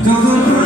Don't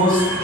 convosco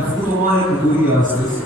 a făcut o mare bucurie astăzi.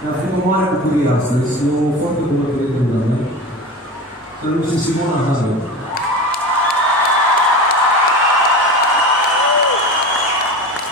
Mi-a făcut o mare bucurie astăzi. Eu o foarte bună prietenă mea. Să nu se Simona Hazel.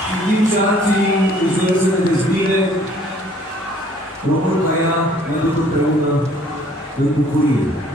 Știm ce alții își doresc să ne dezbine. Român ca ea ne duc împreună în bucurie.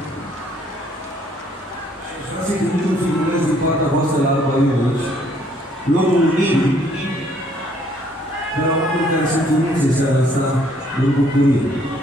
Grupo Curia.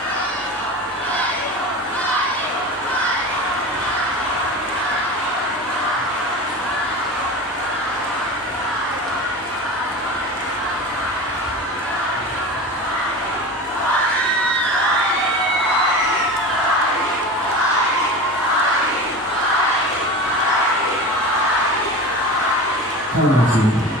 vida.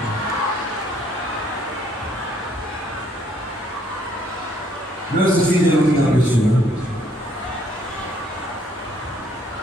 Meus filhos não têm pessoa.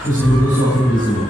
Isso é o pessoal que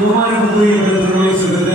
E o mare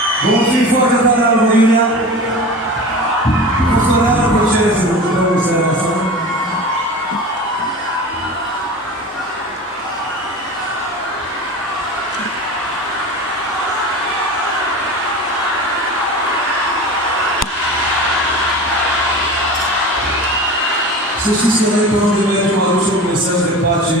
Domnului Edim a adus un mesaj de pace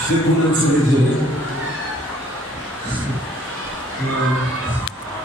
și de bună înțelegere.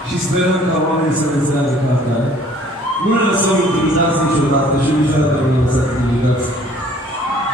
și sperăm ca oamenii să înțeleagă cartea. Nu ne lăsăm intimidați niciodată și niciodată nu ne lăsăm intimidați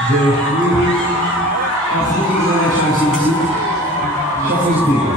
de nimic. A făcut întâlnirea și am simțit și a fost bine.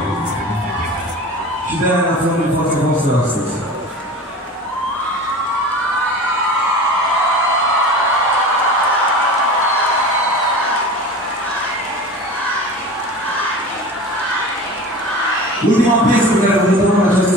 Și de-aia ne aflăm în fața voastră astăzi.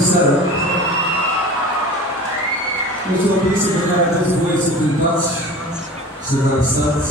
começaram. Eu estou aqui a ganhar aqueles bois são jogar bastante,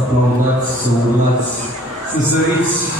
aplaudados, são sassarices.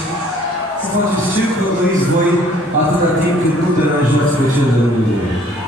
Só faz o estilo do país boi alternativo que mudará os nossos peixes da vida.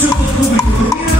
to the